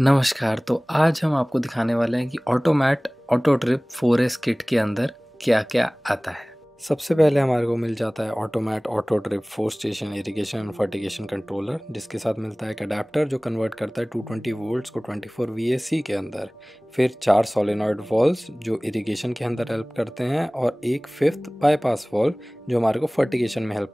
नमस्कार तो आज हम आपको दिखाने वाले हैं कि Automat auto trip four S kit के अंदर क्या क्या आता है। सबसे पहले हमारे को मिल जाता है Automat auto trip four station irrigation and fertigation controller जिसके साथ मिलता है एक अडेप्टर जो कन्वर्ट करता है 220 वोल्ट्स को 24 फोर के अंदर। फिर चार सोलेनॉइड वॉल्स जो इरिगेशन के अंदर हेल्प करते हैं और एक फिफ्थ बाईपास वॉल जो हमारे को फर्टिगेशन में हेल्प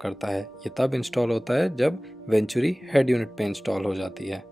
करता है। ये तब इंस्टॉल होता है जब वेंचुरी हेड यूनिट पर इंस्टॉल हो जाती है।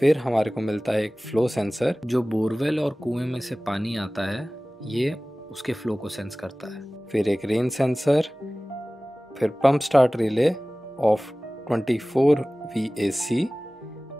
फिर हमारे को मिलता है एक फ्लो सेंसर जो बोरवेल और कुएँ में से पानी आता है, ये उसके फ्लो को सेंस करता है। फिर एक रेन सेंसर फिर pump start relay of 24 four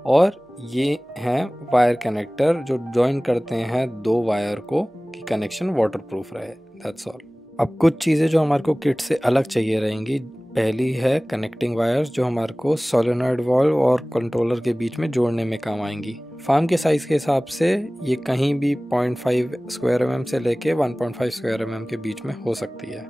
और ये हैं वायर कनेक्टर जो जॉइन करते हैं दो वायर को कि कनेक्शन वाटर प्रूफ रहे। दैट्स ऑल अब कुछ चीज़ें जो हमारे को किट से अलग चाहिए रहेंगी पहली है कनेक्टिंग वायर्स जो हमारे को सोलेनॉइड वॉल्व और कंट्रोलर के बीच में जोड़ने में काम आएँगी। फार्म के साइज़ के हिसाब से ये कहीं भी 0.5 स्क्वायर एम से लेके 1.5 स्क्वायर एम के बीच में हो सकती है।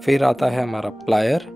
फिर आता है हमारा प्लायर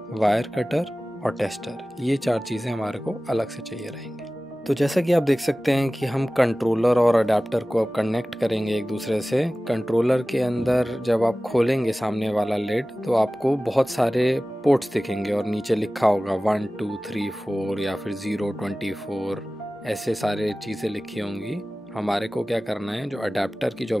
वायर कटर और टेस्टर ये चार चीज़ें हमारे को अलग से चाहिए रहेंगे। तो जैसा कि आप देख सकते हैं कि हम कंट्रोलर और अडेप्टर को अब कनेक्ट करेंगे एक दूसरे से। कंट्रोलर के अंदर जब आप खोलेंगे सामने वाला लेड तो आपको बहुत सारे पोर्ट्स दिखेंगे और नीचे लिखा होगा वन टू थ्री फोर या फिर ज़ीरो ट्वेंटी फोर ऐसे सारे चीज़ें लिखी होंगी। हमारे को क्या करना है, जो अडेप्टर की जो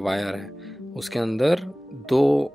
वायर है, उसके अंदर दो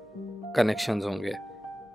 कनेक्शंस होंगे।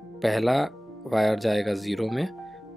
पहला वायर जाएगा ज़ीरो में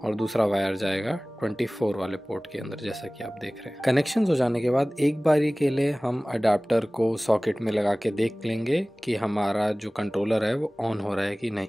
और दूसरा वायर जाएगा 24 वाले पोर्ट के अंदर, जैसा कि आप देख रहे हैं। कनेक्शन हो जाने के बाद एक बारी के लिए हम अडाप्टर को सॉकेट में लगा के देख लेंगे कि हमारा जो कंट्रोलर है वो ऑन हो रहा है कि नहीं।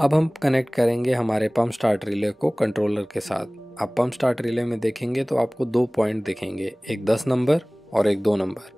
अब हम कनेक्ट करेंगे हमारे पम्प स्टार्ट रिले को कंट्रोलर के साथ। आप पम्प स्टार्ट रिले में देखेंगे तो आपको दो पॉइंट दिखेंगे, एक दस नंबर और एक दो नंबर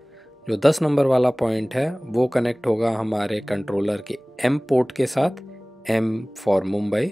जो दस नंबर वाला पॉइंट है, वो कनेक्ट होगा हमारे कंट्रोलर के एम पोर्ट के साथ एम फॉर मुंबई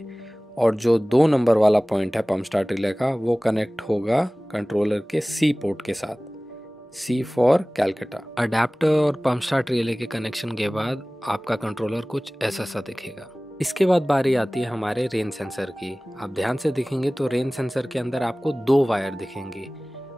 और जो दो नंबर वाला पॉइंट है पम्प स्टार्ट रिले का, वो कनेक्ट होगा कंट्रोलर के सी पोर्ट के साथ। सी फॉर कैलकटा अडेप्टर और पम्प स्टार्ट रिले के कनेक्शन के बाद आपका कंट्रोलर कुछ ऐसा सा दिखेगा। इसके बाद बारी आती है हमारे रेन सेंसर की। आप ध्यान से देखेंगे तो रेन सेंसर के अंदर आपको दो वायर दिखेंगे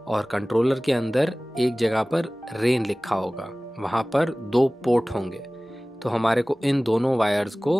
और कंट्रोलर के अंदर एक जगह पर रेन लिखा होगा। वहाँ पर दो पोर्ट होंगे। तो हमारे को इन दोनों वायर्स को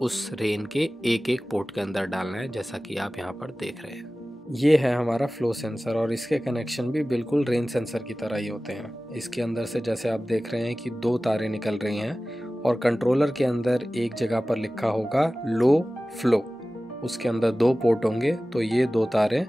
उस रेन के एक एक पोर्ट के अंदर डालना है, जैसा कि आप यहाँ पर देख रहे हैं। ये है हमारा फ्लो सेंसर और इसके कनेक्शन भी बिल्कुल रेन सेंसर की तरह ही होते हैं। इसके अंदर से जैसे आप देख रहे हैं कि दो तारे निकल रही हैं और कंट्रोलर के अंदर एक जगह पर लिखा होगा लो फ्लो उसके अंदर दो पोर्ट होंगे तो ये दो तारे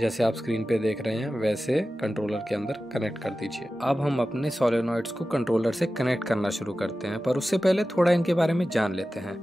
जैसे आप स्क्रीन पे देख रहे हैं, वैसे कंट्रोलर के अंदर कनेक्ट कर दीजिए। अब हम अपने सोलेनॉइड्स को कंट्रोलर से कनेक्ट करना शुरू करते हैं, पर उससे पहले थोड़ा इनके बारे में जान लेते हैं।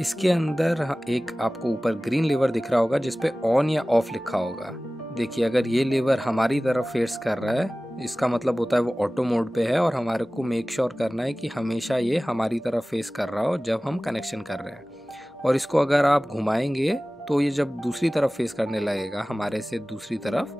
इसके अंदर एक आपको ऊपर ग्रीन लेवर दिख रहा होगा जिसपे ऑन या ऑफ़ लिखा होगा। देखिए, अगर ये लेवर हमारी तरफ़ फेस कर रहा है, इसका मतलब होता है वो ऑटो मोड पे है और हमारे को मेक श्योर sure करना है कि हमेशा ये हमारी तरफ़ फेस कर रहा हो जब हम कनेक्शन कर रहे हैं। और इसको अगर आप घुमाएँगे तो ये जब दूसरी तरफ़ फेस करने लगेगा, हमारे से दूसरी तरफ़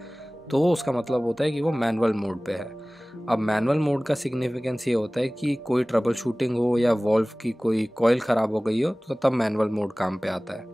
तो उसका मतलब होता है कि वो मैनुअल मोड पे है। अब मैनुअल मोड का सिग्निफिकेंस ये होता है कि कोई ट्रबल शूटिंग हो या वॉल्व की कोई कॉयल ख़राब हो गई हो तो तब मैनुअल मोड काम पे आता है।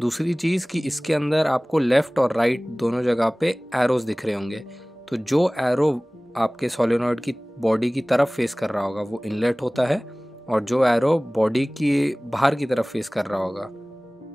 दूसरी चीज़ कि इसके अंदर आपको लेफ़्ट और राइट दोनों जगह पे एरोज दिख रहे होंगे। तो जो एरो आपके सोलिनॉइड की बॉडी की तरफ़ फेस कर रहा होगा, वो इनलेट होता है और जो एरो बॉडी की बाहर की तरफ़ फेस कर रहा होगा,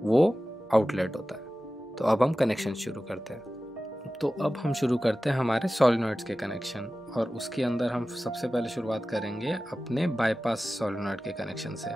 वो आउटलेट होता है। तो अब हम कनेक्शन शुरू करते हैं। तो अब हम शुरू करते हैं हमारे सोलिनॉइड्स के कनेक्शन और उसके अंदर हम सबसे पहले शुरुआत करेंगे अपने बाईपास सोलिनॉइड के कनेक्शन से।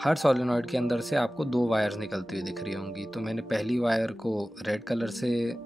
हर सोलिनॉइड के अंदर से आपको दो वायर्स निकलती हुई दिख रही होंगी। तो मैंने पहली वायर को रेड कलर से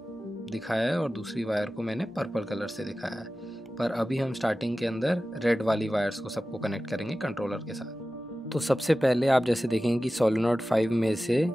दिखाया है और दूसरी वायर को मैंने पर्पल कलर से दिखाया है। पर अभी हम स्टार्टिंग के अंदर रेड वाली वायर्स को सबको कनेक्ट करेंगे कंट्रोलर के साथ। तो सबसे पहले आप जैसे देखेंगे कि सोलिनॉइड फाइव में से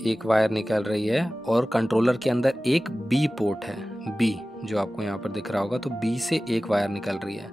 एक वायर निकल रही है और कंट्रोलर के अंदर एक बी पोर्ट है बी जो आपको यहाँ पर दिख रहा होगा तो बी से एक वायर निकल रही है।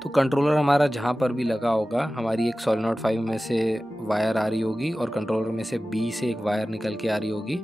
तो कंट्रोलर हमारा जहाँ पर भी लगा होगा, हमारी एक सोलनॉट फाइव में से वायर आ रही होगी और कंट्रोलर में से बी से एक वायर निकल के आ रही होगी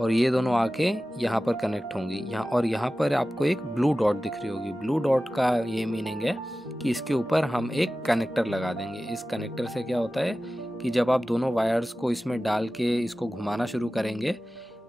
और ये दोनों आके यहाँ पर कनेक्ट होंगी। यहाँ और यहाँ पर आपको एक ब्लू डॉट दिख रही होगी। ब्लू डॉट का ये मीनिंग है कि इसके ऊपर हम एक कनेक्टर लगा देंगे। इस कनेक्टर से क्या होता है? कि जब आप दोनों वायर्स को इसमें डाल के इसको घुमाना शुरू करेंगे,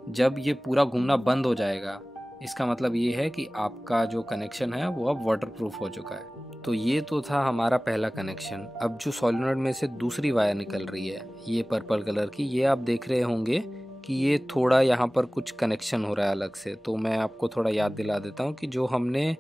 जब ये पूरा घूमना बंद हो जाएगा, इसका मतलब ये है कि आपका जो कनेक्शन है वो अब वाटर प्रूफ हो चुका है। तो ये तो था हमारा पहला कनेक्शन। अब जो सोलिनॉइड में से दूसरी वायर निकल रही है, ये पर्पल कलर की, ये आप देख रहे होंगे कि ये थोड़ा यहाँ पर कुछ कनेक्शन हो रहा है अलग से। तो मैं आपको थोड़ा याद दिला देता हूँ कि जो हमने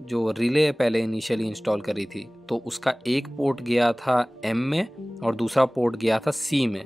जो रिले पहले इनिशियली इंस्टॉल करी थी तो उसका एक पोर्ट गया था एम में और दूसरा पोर्ट गया था सी में।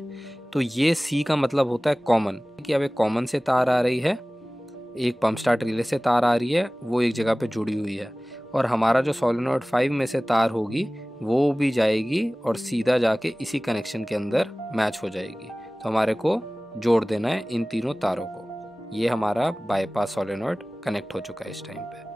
तो ये सी का मतलब होता है कॉमन कि अब एक कॉमन से तार आ रही है, एक पम्प स्टार्ट रिले से तार आ रही है, वो एक जगह पे जुड़ी हुई है। और हमारा जो सोलिनोड फाइव में से तार होगी, वो भी जाएगी और सीधा जाके इसी कनेक्शन के अंदर मैच हो जाएगी। तो हमारे को जोड़ देना है इन तीनों तारों को। ये हमारा बाईपास सोलिनोड कनेक्ट हो चुका है इस टाइम पे।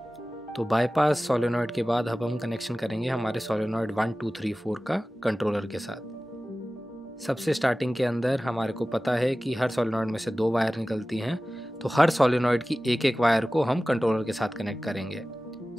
तो बाईपास सोलिनॉइड के बाद अब हम कनेक्शन करेंगे हमारे solenoid one two three four का कंट्रोलर के साथ। सबसे स्टार्टिंग के अंदर हमारे को पता है कि हर सोलिनॉइड में से दो वायर निकलती हैं तो हर सोलिनॉइड की एक एक वायर को हम कंट्रोलर के साथ कनेक्ट करेंगे।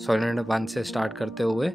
सोलिनॉइड वन से स्टार्ट करते हुए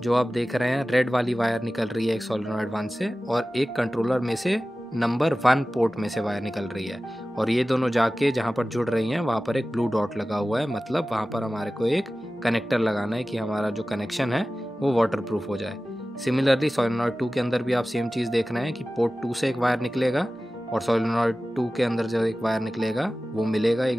जो आप देख रहे हैं रेड वाली वायर निकल रही है एक सोलिनॉइड वन से और एक कंट्रोलर में से नंबर वन पोर्ट में से वायर निकल रही है। और ये दोनों जाके जहाँ पर जुड़ रही हैं, वहाँ पर एक ब्लू डॉट लगा हुआ है मतलब वहाँ पर हमारे को एक कनेक्टर लगाना है कि हमारा जो कनेक्शन है, वो वाटर प्रूफ हो जाए। सिमिलरली सोलिनॉइड टू के अंदर भी आप सेम चीज़ देख रहे हैं कि पोर्ट टू से एक वायर निकलेगा और सोलिनॉइड टू के अंदर जो एक वायर निकलेगा, वो मिलेगा एक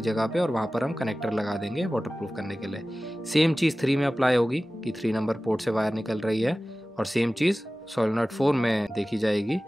जगह पे और वहाँ पर हम कनेक्टर लगा देंगे वाटर प्रूफ करने के लिए। सेम चीज़ थ्री में अप्लाई होगी कि थ्री नंबर पोर्ट से वायर निकल रही है और सेम चीज़ सोलिनॉइड फोर में देखी जाएगी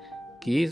कि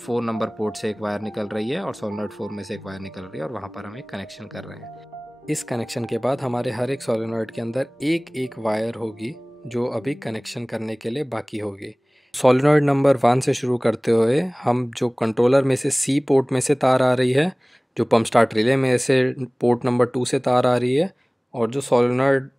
फोर नंबर पोर्ट से एक वायर निकल रही है और सोलिनॉइड फोर में से एक वायर निकल रही है और वहाँ पर हम एक कनेक्शन कर रहे हैं। इस कनेक्शन के बाद हमारे हर एक सोलिनॉइड के अंदर एक एक वायर होगी, जो अभी कनेक्शन करने के लिए बाकी होगी। सोलिनॉइड नंबर वन से शुरू करते हुए हम जो कंट्रोलर में से सी पोर्ट में से तार आ रही है, जो पम्प स्टार्ट रिले में से पोर्ट नंबर टू से तार आ रही है, और जो सोलिनॉइड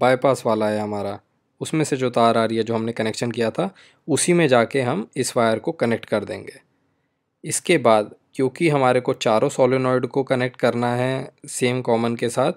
बाईपास वाला है हमारा, उसमें से जो तार आ रही है, जो हमने कनेक्शन किया था, उसी में जाके हम इस वायर को कनेक्ट कर देंगे। इसके बाद, क्योंकि हमारे को चारों सोलिनॉइड को कनेक्ट करना है सेम कॉमन के साथ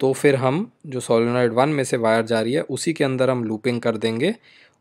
तो फिर हम जो सोलिनॉइड वन में से वायर जा रही है, उसी के अंदर हम लूपिंग कर देंगे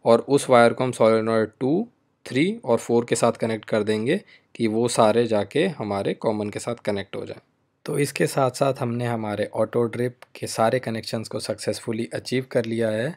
और उस वायर को हम सोलिनॉइड टू थ्री और फोर के साथ कनेक्ट कर देंगे कि वो सारे जाके हमारे कॉमन के साथ कनेक्ट हो जाए। तो इसके साथ साथ हमने हमारे ऑटो ड्रिप के सारे कनेक्शंस को सक्सेसफुली अचीव कर लिया है।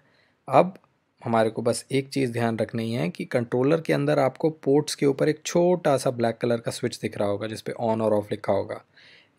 अब हमारे को बस एक चीज़ ध्यान रखनी है कि कंट्रोलर के अंदर आपको पोर्ट्स के ऊपर एक छोटा सा ब्लैक कलर का स्विच दिख रहा होगा, जिस पे ऑन और ऑफ़ लिखा होगा।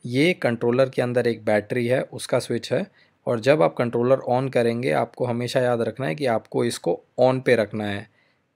ये कंट्रोलर के अंदर एक बैटरी है, उसका स्विच है, और जब आप कंट्रोलर ऑन करेंगे, आपको हमेशा याद रखना है कि आपको इसको ऑन पे रखना है,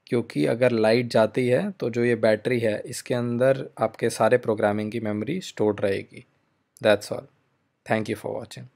क्योंकि अगर लाइट जाती है तो जो ये बैटरी है, इसके अंदर आपके सारे प्रोग्रामिंग की मेमोरी स्टोर्ड रहेगी। That's all thank you for watching